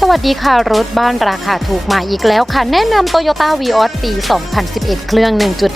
สวัสดีค่ะ รถบ้านราคาถูกมาอีกแล้วค่ะ แนะนำ Toyota v ีออสปี 2011 เครื่อง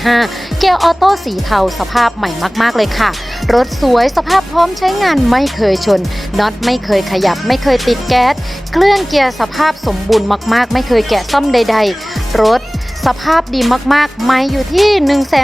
1.5 เกียร์ออโต้สีเทาสภาพใหม่มาก ๆ เลยค่ะ รถสวยสภาพพร้อมใช้งานไม่เคยชนน็อตไม่เคยขยับ ไม่เคยติดแก๊ส เครื่องเกียร์สภาพสมบูรณ์มาก ๆ ไม่เคยแกะซ่อมใด ๆ รถ สภาพดีมากๆ ไม่อยู่ที่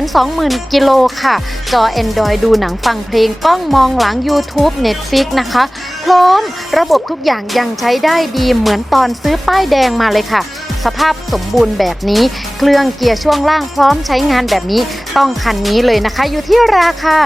120,000 กิโลค่ะ จอ Android ดูหนังฟังเพลงกล้องมองหลัง YouTube Netflix นะคะ พร้อมระบบทุกอย่างยังใช้ได้ดีเหมือนตอนซื้อป้ายแดงมาเลยค่ะ สภาพสมบูรณ์แบบนี้ เครื่องเกียร์ช่วงล่างพร้อมใช้งานแบบนี้ต้องคันนี้เลยนะคะ อยู่ที่ราคา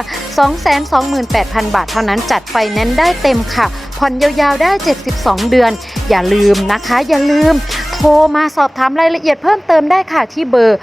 228,000 บาทเท่านั้นจัดไฟแนนซ์ได้เต็มค่ะ ผ่อนยาวๆได้ 72 เดือน อย่าลืมนะคะ อย่าลืมโทรมาสอบถามรายละเอียดเพิ่มเติมได้ค่ะที่เบอร์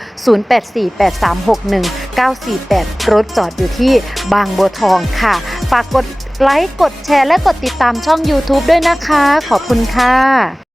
0848361948 รถจอดอยู่ที่บางบัวทองค่ะ ฝากกดไลค์ กดแชร์ และกดติดตามช่อง YouTube ด้วยนะคะ ขอบคุณค่ะ